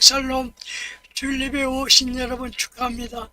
샬롬 줄립에 오신 여러분 축하합니다.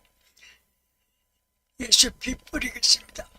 예수피 뿌리겠습니다.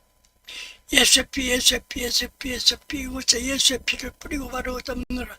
예수피 예수피 예수피 예수피 이곳에 예수의 피를 뿌리고 바로 덮느라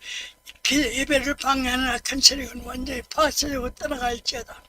피 예배를 방해하는 악한 세력은 완전히 파쇄되고 떠나갈지어다.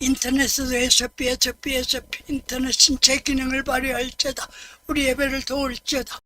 인터넷에도 예수피 예수피 예수피 인터넷 신체 기능을 발휘할지어다. 우리 예배를 도울지어다.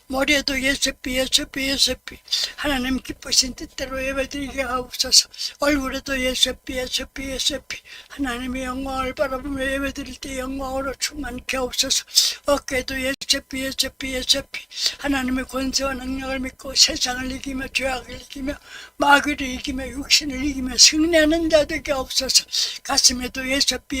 머리에도 예수피 예수피 예수피. 하나님 기쁘신 뜻대로 예배드리게 하옵소서. 얼굴에도 예수피 예수피 예수피. 하나님의 영광을 바라보며 예배드릴 때 영광으로 충만케 하옵소서. 어깨에도 예수피 예수피 예수피. 하나님의 권세와 능력을 믿고 세상을 이기며 죄악을 이기며 마귀를 이기며 육신을 이기며 승리하는 자 되게 하옵소서. 가슴에도 예수피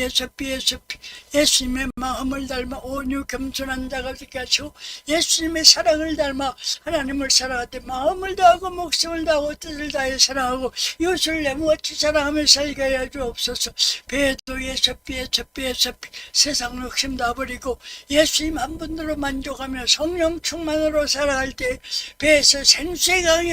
예수피 예수피. 예수님의 마음을 닮아 온유 겸손한 자가 되게 하시고 예수님의 사랑 을 닮아 하나님을 사랑하되 마음을 다하고 목숨을 다하고 뜻을 다해 사랑하고 이웃을 내무같이 사랑하며 살게 하여 주옵소서. 배도 예수피 예수피 예수피 세상 욕심 다 버리고 예수님 한 분으로 만족하며 성령 충만으로 살아갈 때 배에서 생수의 강이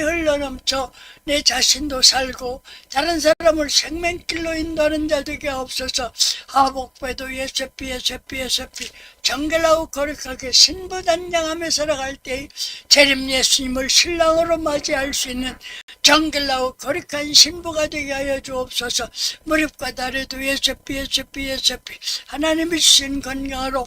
흘러넘쳐 내 자신도 살고 다른 사람을 생명길로 인도하는 자 되게 하옵소서. 하복배도 예수피 예수피 예수피 정결하고 거룩하게 신부단장하며 살아갈 때 재림 예수님을 신랑으로 맞이할 수 있는 정결하고 거룩한 신부가 되게 하여 주옵소서. 무릎과 다리 도 예수피 예수피 예수피 하나님이 주신 건강으로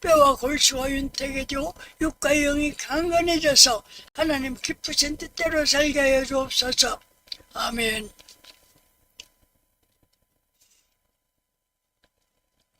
뼈와 골수가 윤택해지고 육과 영이 강건해져서 하나님 기쁘신 뜻대로 살게 하여 주옵소서. 아멘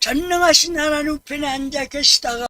전능하신 하나님 우편에 앉아 계시다가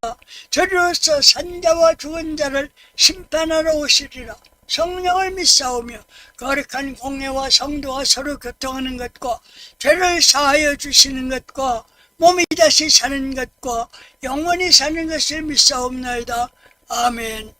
저리로서 산자와 죽은 자를 심판하러 오시리라 성령을 믿사오며 거룩한 공예와 성도가 서로 교통하는 것과 죄를 사하여 주시는 것과 몸이 다시 사는 것과 영원히 사는 것을 믿사옵나이다. 아멘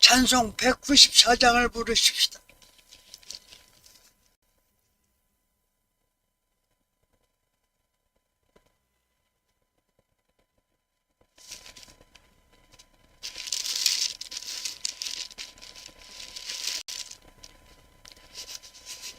찬송 194장을 부르십시다.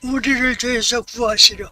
우리를 죄에서 구하시려.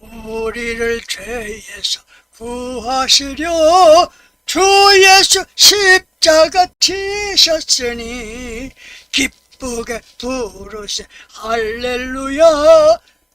우리를 죄에서 구하시려. 주 예수 십자가 지셨으니 기쁘게 부르세. 할렐루야.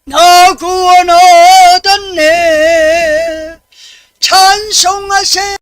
나 구원 얻었네. 찬송하세.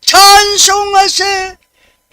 찬송하세.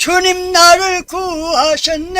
주님 나를 구하셨네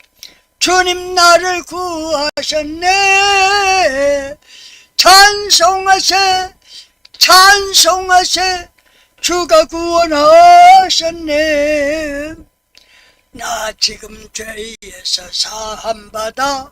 주님 나를 구하셨네. 찬송하세 찬송하세. 주가 구원하셨네. 나 지금 죄에서 사함받아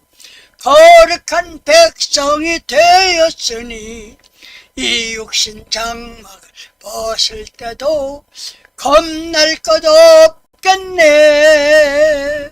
거룩한 백성이 되었으니 이 육신 장막을 벗을 때도 겁날 것 없겠네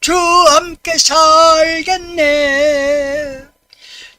주 함께 살겠네.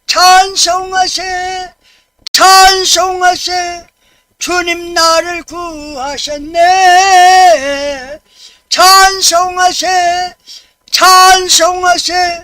찬송하세 찬송하세. 주님 나를 구하셨네. 찬송하세 찬송하세.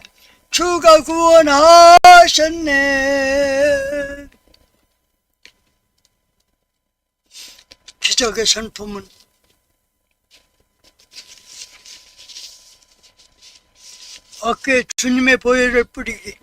주가 구원하셨네. 기적의 선포문 어깨에 주님의 보혈을 뿌리기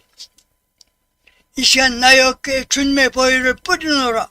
이 시간 나의 어깨에 주님의 보혈을 뿌리노라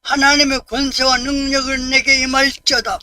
하나님의 권세와 능력을 내게 임할지어다.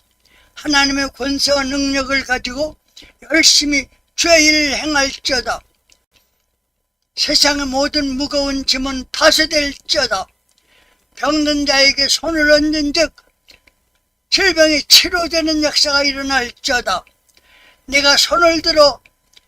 하나님의 권세와 능력을 가지고 열심히 죄의 일을 행할지어다. 세상의 모든 무거운 짐은 파쇄될지어다. 병든 자에게 손을 얹은 즉 질병이 치료되는 역사가 일어날지어다. 내가 손을 들어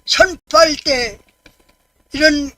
선포할 때 이런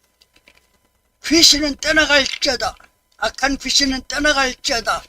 귀신은 떠나갈지어다. 악한 귀신은 떠나갈지어다.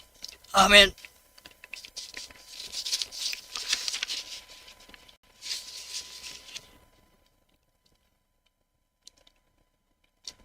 아멘.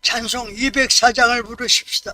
찬송 204장을 부르십시다.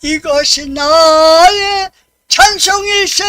이것이 나의 찬송일세.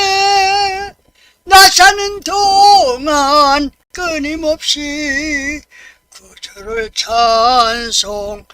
나 사는 동안 끊임없이 구주를 찬송하리로다.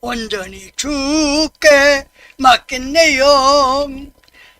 온전히 주께 내영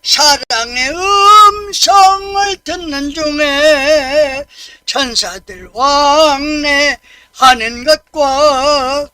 사랑의 음성을 듣는 중에 천사들 왕래하는 것과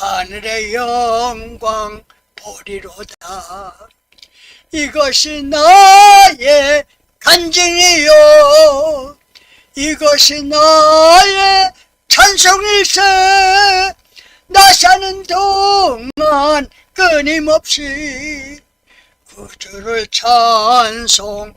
하늘의 영광 보리로다. 이것이 나의 간증이요. 이것이 나의 찬송일세. 나 사는 동안 끊임없이 구주를 찬송하리로다.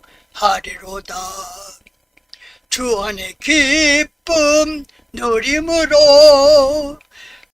주 안의 기쁨 누림으로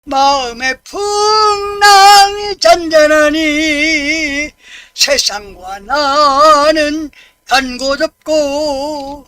마음의 풍랑이 잔잔하니 세상과 나는 간곳 없고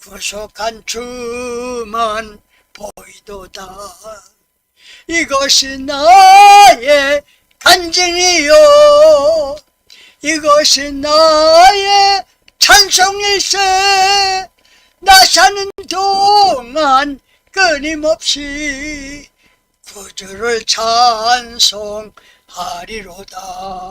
구속한 주만 보이도다. 이것이 나의 간증이요. 이것이 나의 찬송일세. 나 사는 동안 끊임없이 구주를 찬송하리로다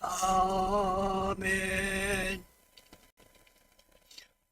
아멘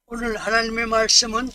오늘 하나님의 말씀은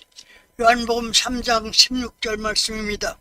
요한복음 3장 16절 말씀입니다.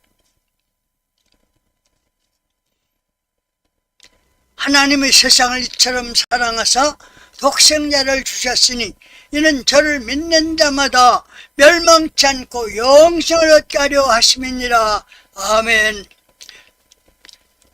하나님의 세상을 이처럼 사랑하사 독생자를 주셨으니 이는 저를 믿는 자마다 멸망치 않고 영생을 얻게 하려 하심이니라. 아멘.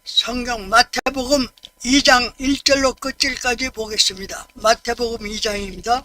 성경 마태복음 2장 1절로 끝절까지 보겠습니다. 마태복음 2장입니다.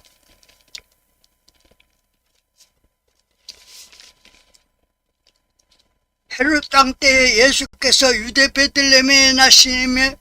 헤롯 땅 때에 예수께서 유대 베들레헴에 나시며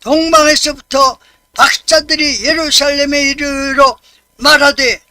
동방에서부터 박사들이 예루살렘에 이르러 말하되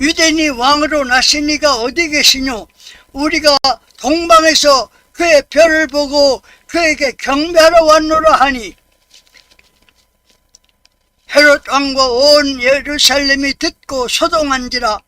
유대인이 왕으로 나시니가 어디 계시뇨 우리가 동방에서 그의 별을 보고 그에게 경배하러 왔노라 하니 헤롯 왕과 온 예루살렘이 듣고 소동한지라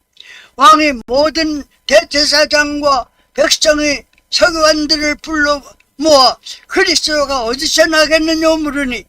왕이 모든 대제사장과 백성의 서기관들을 불러 모아 그리스도가 어디서 나겠느냐 물으니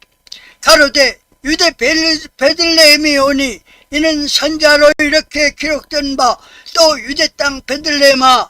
가로되 유대 베들레헴이 오니 이는 선자로 이렇게 기록된 바 또 유대 땅 베들레헴아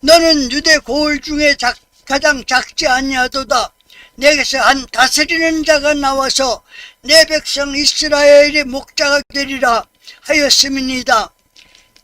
너는 유대 고을 중에 작- 가장 작지 아니하도다. 내게서 한 다스리는 자가 나와서 내 백성 이스라엘의 목자가 되리라 하였음이니이다.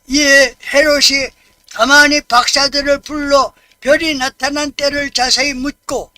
이에 헤롯이 가만히 박사들을 불러 별이 나타난 때를 자세히 묻고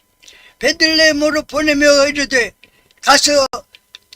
베들레헴으로 보내며 이르되 가서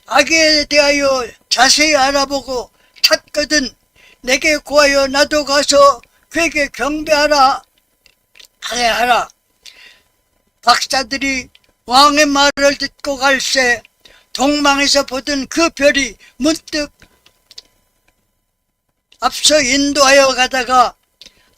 아기에 대하여 자세히 알아보고 찾거든 내게 구하여 나도 가서 그에게 경배하라 하라 박사들이 왕의 말을 듣고 갈새 동망에서 보던 그 별이 문득 앞서 인도하여 가다가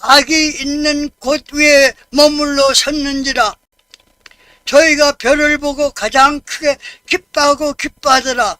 악이 있는 곳 위에 머물러 섰는지라 저희가 별을 보고 가장 크게 기뻐하고 기뻐하더라.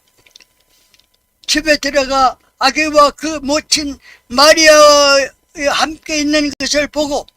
집에 들어가 아기와 그 모친 마리아와 함께 있는 것을 보고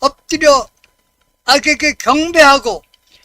엎드려 아기에게 경배하고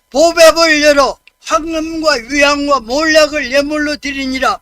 보배을 열어 황금과 위양과 몰약을 예물로 드리니라.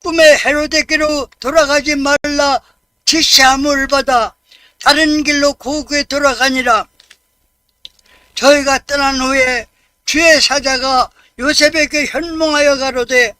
꿈에 헤로데께로 돌아가지 말라. 지시함을 받아 다른 길로 고국에 돌아가니라. 저희가 떠난 후에 주의 사자가 요셉에게 현몽하여 가로되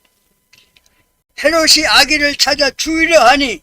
헤롯이 아기를 찾아 죽이려 하니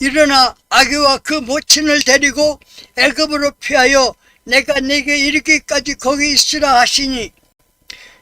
일어나 아기와 그 모친을 데리고 애굽으로 피하여 내가 네게 이르기까지 거기 있으라 하시니.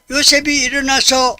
요셉이 일어나서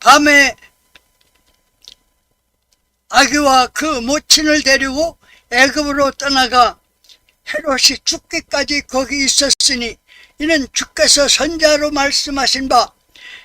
밤에 아기와 그 모친을 데리고 애굽으로 떠나가 헤롯이 죽기까지 거기 있었으니 이는 주께서 선자로 말씀하신 바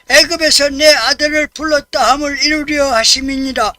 애굽에서 내 아들을 불렀다 함을 이루려 하심이니라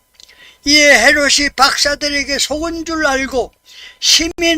이에 헤롯이 박사들에게 속은 줄 알고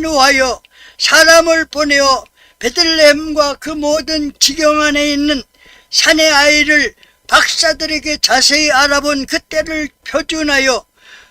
노하여 사람을 보내어 베들레헴과 그 모든 지경 안에 있는 산의 아이를 박사들에게 자세히 알아본 그때를 표준하여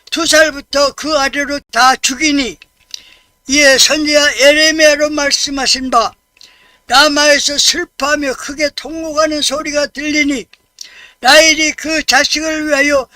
두 살부터 그 아래로 다 죽이니 이에 선지자 에레미야로 말씀하신 바 라마에서 슬퍼하며 크게 통곡하는 소리가 들리니 라헬이 그 자식을 위하여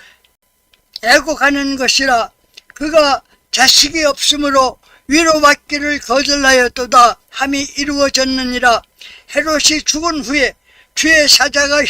애곡하는 것이라 그가 자식이 없으므로 위로받기를 거절하였도다 함이 이루어졌느니라. 헤롯이 죽은 후에 주의 사자가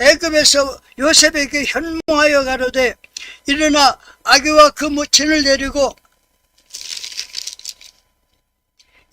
애굽에서 요셉에게 현몽하여 가로되 일어나 아기와 그 모친을 데리고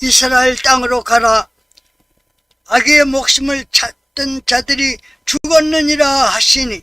이스라엘 땅으로 가라. 아기의 목숨을 찾던 자들이 죽었느니라 하시니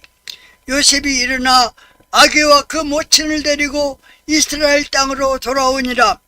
요셉이 일어나 아기와 그 모친을 데리고 이스라엘 땅으로 돌아오니라.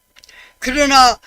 그러나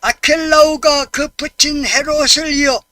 아켈라우가 그 붙인 헤롯을 이어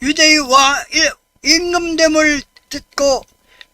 유대의 왕 임금됨을 듣고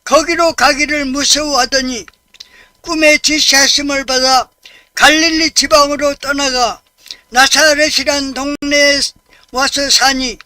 거기로 가기를 무서워하더니 꿈에 지시하심을 받아 갈릴리 지방으로 떠나가 나사렛이란 동네에 와서 사니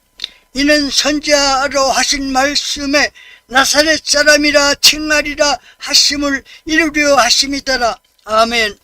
이는 선지자로 하신 말씀에 나사렛 사람이라 칭하리라 하심을 이루려 하심이더라. 아멘.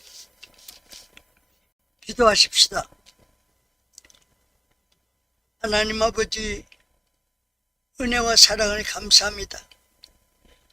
기도하십시다. 하나님 아버지 은혜와 사랑을 감사합니다.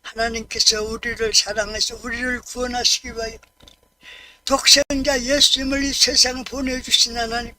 하나님께서 우리를 사랑해서 우리를 구원하시기 위하여 독생자 예수님을 이 세상 보내주신 하나님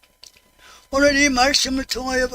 오늘 이 말씀을 통하여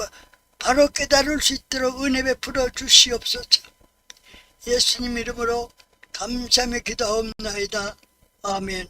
바로 깨달을 수 있도록 은혜 베풀어 주시옵소서 예수님 이름으로 감사하며 기도하옵나이다 아멘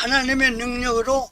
하나님의 능력으로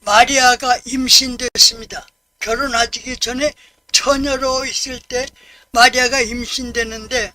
마리아가 임신됐습니다. 결혼하기 전에 처녀로 있을 때 마리아가 임신되는데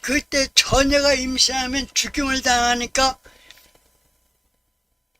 그때 처녀가 임신하면 죽임을 당하니까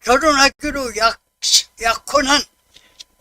결혼하기로 약, 약혼한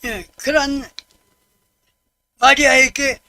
예, 그런 마리아에게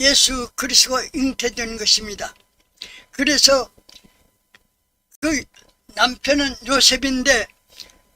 예수 그리스도가 잉태된 것입니다. 그래서 그 남편은 요셉인데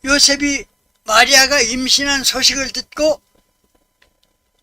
요셉이 마리아가 임신한 소식을 듣고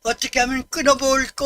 어떻게 하면 끊어볼까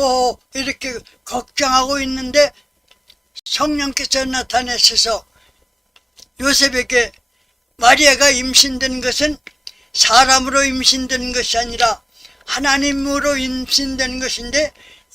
이렇게 걱정하고 있는데 성령께서 나타내셔서 요셉에게 마리아가 임신된 것은 사람으로 임신된 것이 아니라 하나님으로 임신된 것인데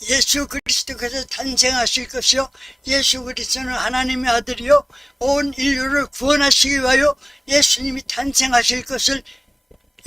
예수 그리스도께서 탄생하실 것이요 예수 그리스도는 하나님의 아들이요 온 인류를 구원하시기 위하여 예수님이 탄생하실 것을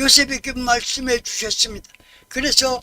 요셉에게 말씀해 주셨습니다. 그래서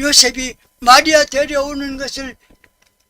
요셉이 마리아 데려오는 것을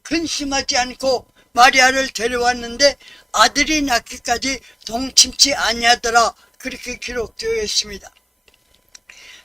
근심하지 않고 마리아를 데려왔는데 아들이 낳기까지 동침치 아니하더라 그렇게 기록되어 있습니다.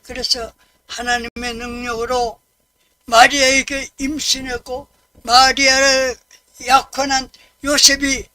그래서 하나님의 능력으로 마리아에게 임신했고 마리아를 약혼한 요셉이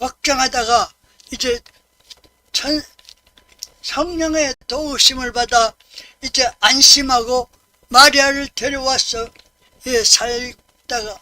걱정하다가 이제 천, 성령의 도우심을 받아 이제 안심하고 마리아를 데려와서 예, 살다가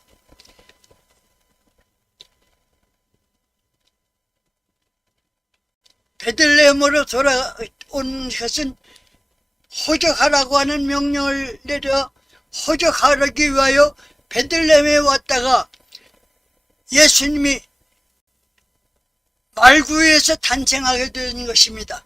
베들레헴으로 돌아온 것은 호적하라고 하는 명령을 내려 호적하기 위하여 베들레헴에 왔다가 예수님이 말구에서 탄생하게 된 것입니다.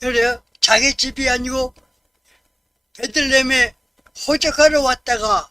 그래요. 자기 집이 아니고 베들레헴에 호적하러 왔다가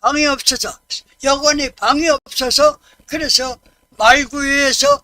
방이 없어서 여관에 방이 없어서 그래서 말구에서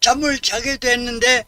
잠을 자게 됐는데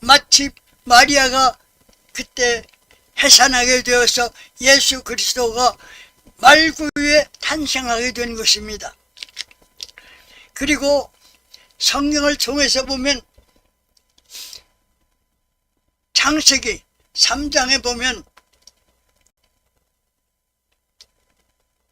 마침 마리아가 그때 해산하게 되어서 예수 그리스도가 말구에 탄생하게 된 것입니다. 그리고 성경을 통해서 보면 창세기 3장에 보면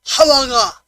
하와가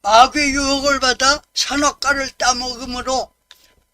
마귀의 유혹을 받아 선악과를 따먹음으로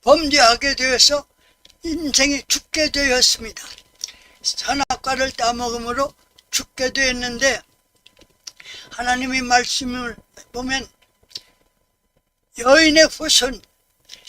범죄하게 되어서 인생이 죽게 되었습니다. 선악과를 따먹음으로 죽게 되었는데 하나님의 말씀을 보면 여인의 후손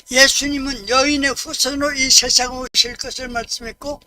예수님은 여인의 후손으로 이 세상에 오실 것을 말씀했고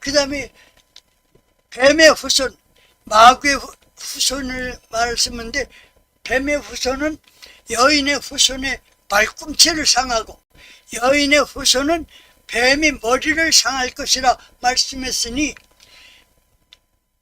그 다음에 뱀의 후손 마귀의 후- 후손을 말씀했는데 뱀의 후손은 여인의 후손의 발꿈치를 상하고 여인의 후손은 뱀이 머리를 상할 것이라 말씀했으니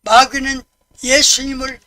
마귀는 예수님을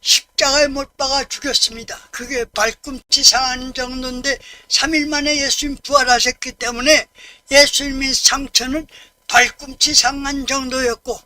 십자가에 못 박아 죽였습니다. 그게 발꿈치 상하는 정도인데 3일 만에 예수님 부활하셨기 때문에 예수님의 상처는 발꿈치 상한 정도였고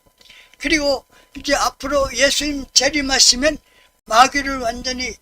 그리고 이제 앞으로 예수님 재림하시면 마귀를 완전히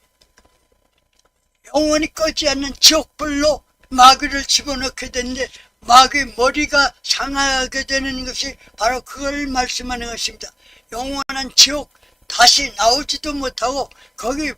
영원히 꺼지 않는 지옥불로 마귀를 집어넣게 되는데 마귀 머리가 상하게 되는 것이 바로 그걸 말씀하는 것입니다. 영원한 지옥 다시 나오지도 못하고 거기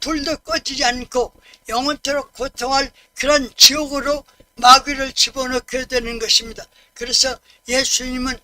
불도 꺼지지 않고 영원토록 고통할 그런 지옥으로 마귀를 집어넣게 되는 것입니다. 그래서 예수님은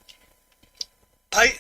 발,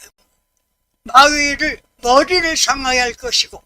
마귀를 머리를 상하게 할 것이고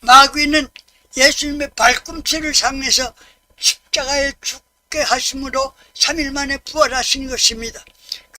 마귀는 예수님의 발꿈치를 상해서 십자가에 죽 게 하심으로 3일 만에 부활하신 것입니다.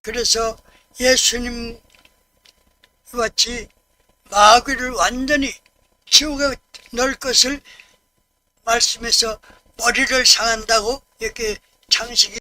그래서 예수님 같이 마귀를 완전히 지옥에 넣을 것을 말씀해서 머리를 상한다고 이렇게 창세기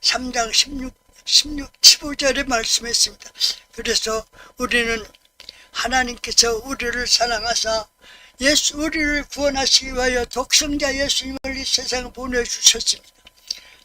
3장 16, 16, 15절에 말씀했습니다. 그래서 우리는 하나님께서 우리를 사랑하사 예수 우리를 구원하시기 위하여 독생자 예수님을 이 세상에 보내주셨습니다.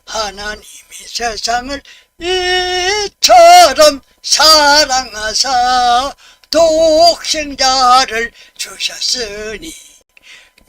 하나님이 세상을 이처럼 사랑하사 독생자를 주셨으니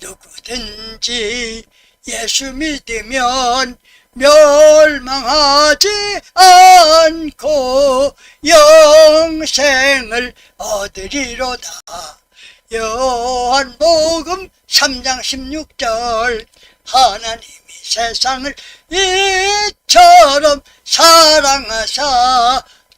누구든지 예수 믿으면 멸망하지 않고 영생을 얻으리로다. 요한복음 3장 16절 하나님이 세상을 이처럼 사랑하사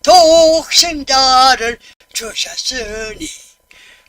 독생자를 주셨으니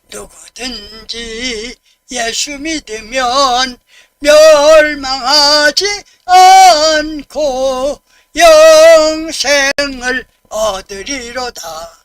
누구든지 예수 믿으면 멸망하지 않고 영생을 얻으리로다.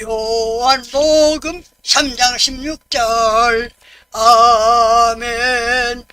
요한복음 3장 16절 아멘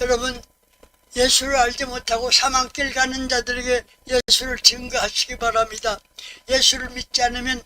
여러분 예수를 알지 못하고 사망길 가는 자들에게 예수를 증거하시기 바랍니다. 예수를 믿지 않으면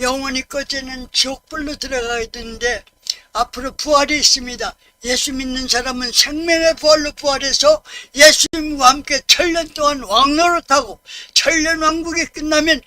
영원히 꺼지는 지옥불로 들어가게 되는데 앞으로 부활이 있습니다. 예수 믿는 사람은 생명의 부활로 부활해서 예수님과 함께 천년 동안 왕노릇하고 천년 왕국이 끝나면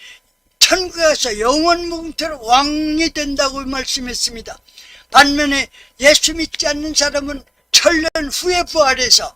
천국에 가서 영원 뭉태로 왕이 된다고 말씀했습니다. 반면에 예수 믿지 않는 사람은 천년 후에 부활해서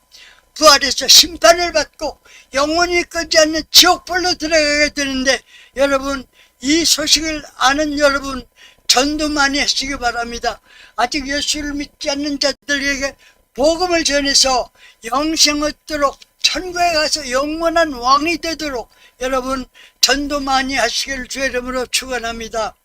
부활해서 심판을 받고 영원히 꺼지 않는 지옥불로 들어가게 되는데 여러분 이 소식을 아는 여러분 전도 많이 하시기 바랍니다. 아직 예수를 믿지 않는 자들에게 복음을 전해서 영생 얻도록 천국에 가서 영원한 왕이 되도록 여러분 전도 많이 하시기를 주의 이름으로 축원합니다.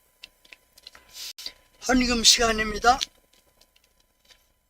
헌금 시간입니다.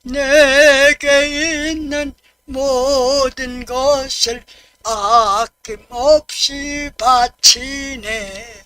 내게 있는 모든 것을 아낌없이 바치네.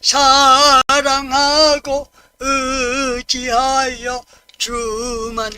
사랑하고 의지하여 주만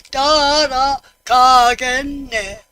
따라가겠네.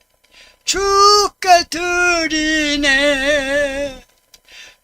주께 드리네.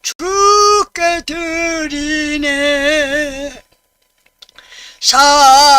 주께 드리네.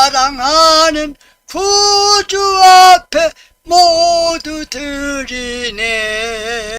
사랑하는 구주 앞에 모두 드리네.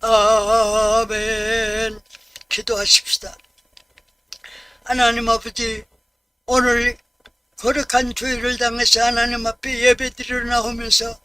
아멘. 기도하십시다. 하나님 아버지, 오늘 거룩한 주일을 당해서 하나님 앞에 예배 드리러 나오면서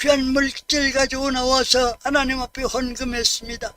귀한 물질 가지고 나와서 하나님 앞에 헌금했습니다.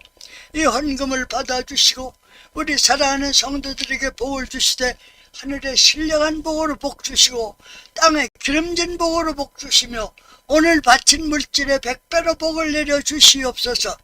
이 헌금을 받아주시고 우리 사랑하는 성도들에게 복을 주시되 하늘의 신령한 복으로 복 주시고 땅에 기름진 복으로 복 주시며 오늘 바친 물질에 백배로 복을 내려 주시옵소서.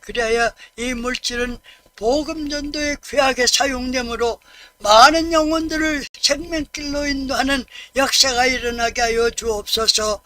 그래야 이 물질은 복음 전도에 귀하게 사용되므로 많은 영혼들을 생명길로 인도하는 역사가 일어나게 하여 주옵소서.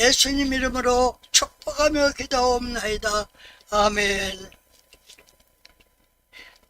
예수님 이름으로 축복하며 기도옵나이다. 아멘.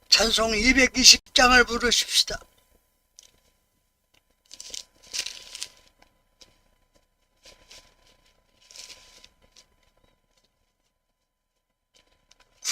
찬송 220장을 부르십시다.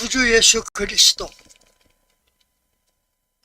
구주 예수 그리스도.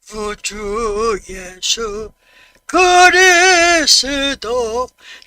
구주 예수 그리스도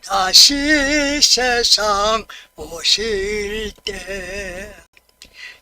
다시 세상 오실 때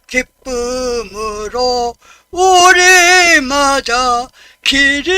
기쁨으로 우리 맞아 길이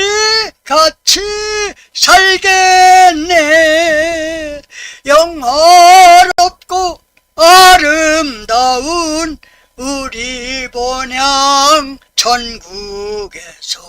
같이 살겠네. 영화롭고 아름다운 우리 본향 천국에서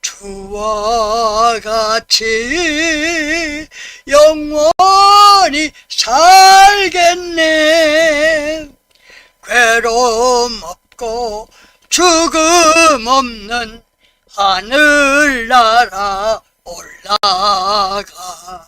주와 같이 영원히 살겠네. 괴로움 없고 죽음 없는 하늘나라 올라가.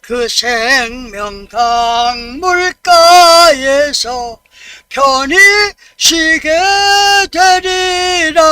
그 생명 강물가에서 편히 쉬게 되리라.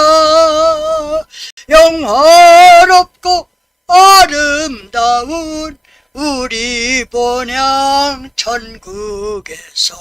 영화롭고 아름다운 우리 본향 천국에서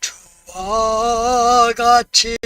주와 같이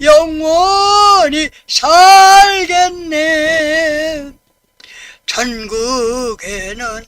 영원히 살겠네. 천국에는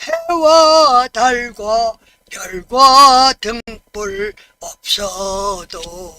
해와 달과 별과 등불 없어도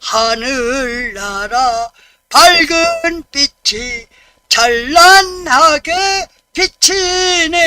하늘나라 밝은 빛이 찬란하게 비치네.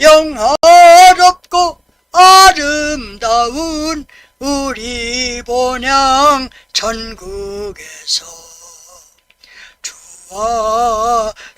영화롭고 아름다운 우리 본향 천국에서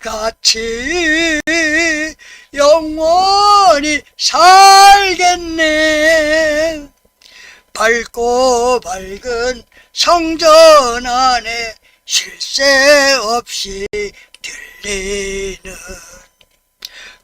같이 영원히 살겠네. 밝고 밝은 성전 안에 쉴새 없이 들리는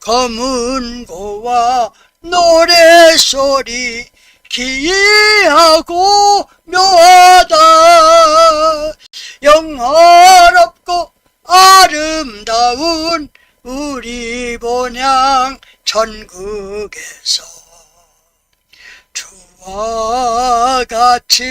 검은 고와 노래소리 기이하고 묘하다. 영화롭고 아름다운 우리 본향 천국에서 주와 주와 같이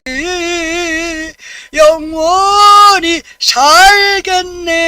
영원히 살겠네.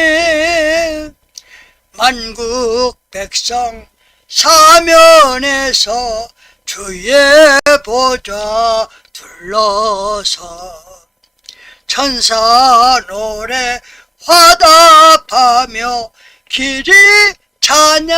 만국 백성 사면에서 주의 보좌 둘러서 천사 노래 화답하며 길이 찬양하겠네.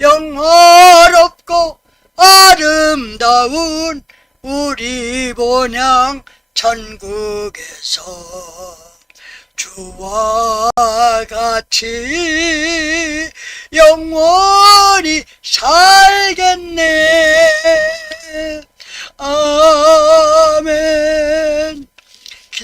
영화롭고 아름다운 우리 본향 천국에서 주와 같이 영원히 살겠네. 아멘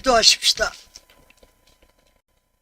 기도하십시다.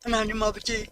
하나님 아버지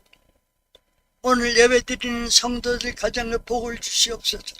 오늘 예배 드리는 성도들 가정에 복을 주시옵소서.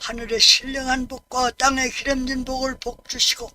하늘의 신령한 복과 땅의 기름진 복을 복 주시고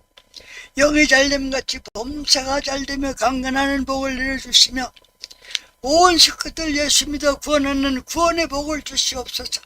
영이 잘됨 같이 범사가 잘되며 강건하는 복을 내려주시며 온 식구들 예수 믿어 구원하는 구원의 복을 주시옵소서.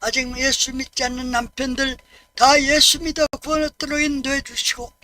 아직 예수 믿지 않는 남편들 다 예수 믿어 구원 얻도록 인도해 주시고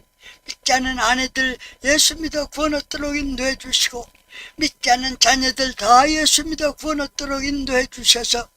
믿지 않는 아내들 예수 믿어 구원 얻도록 인도해 주시고 믿지 않는 자녀들 다 예수 믿어 구원 얻도록 인도해 주셔서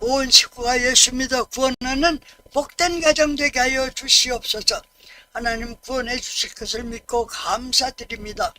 온 식구가 예수 믿어 구원하는 복된 가정 되게 하여 주시옵소서 하나님 구원해 주실 것을 믿고 감사드립니다.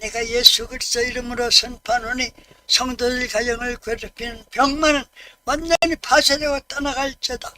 내가 예수 그리스도 이름으로 선포하노니 성도들 가정을 괴롭히는 병만은 완전히 파쇄되고 떠나갈지어다.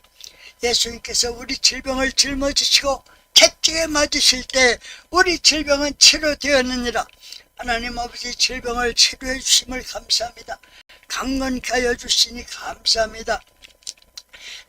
예수님께서 우리 질병을 짊어지시고 채찍에 맞으실 때 우리 질병은 치료되었느니라. 하나님 아버지 질병을 치료해 주심을 감사합니다. 강건케 하여 주시니 감사합니다.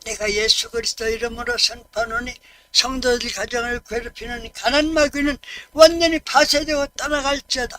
내가 예수 그리스도 이름으로 선포하노니 성도들 가정을 괴롭히는 가난 마귀는 완전히 파쇄되고 떠나갈지어다.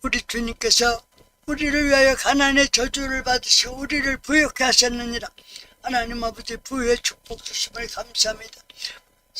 우리 주님께서 우리를 위하여 가난의 저주를 받으시고 우리를 부욕해 하셨느니라. 하나님 아버지 부유의 축복 주심을 감사합니다.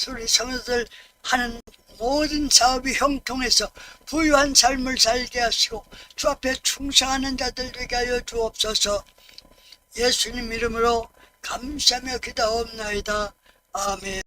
우리 성도들 하는 모든 사업이 형통해서 부유한 삶을 살게 하시고 주 앞에 충성하는 자들 되게 하여 주옵소서. 예수님 이름으로 감사하며 기도옵나이다. 아멘.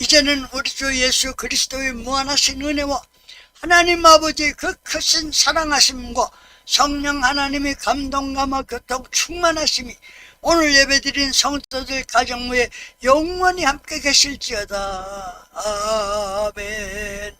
이제는 우리 주 예수 그리스도의 무한하신 은혜와 하나님 아버지의 그 크신 사랑하심과 성령 하나님의 감동감화 교통 충만하심이 오늘 예배드린 성도들 가정무에 영원히 함께 계실지어다. 아멘.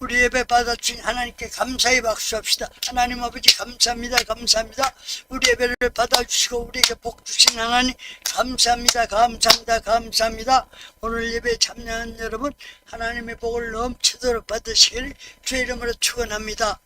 우리 예배 받아주신 하나님께 감사의 박수합시다. 하나님 아버지 감사합니다. 감사합니다. 우리 예배를 받아주시고 우리에게 복 주신 하나님 감사합니다. 감사합니다. 감사합니다. 오늘 예배에 참여한 여러분 하나님의 복을 넘치도록 받으시길 주의 이름으로 축원합니다.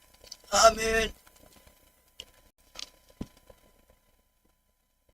아멘.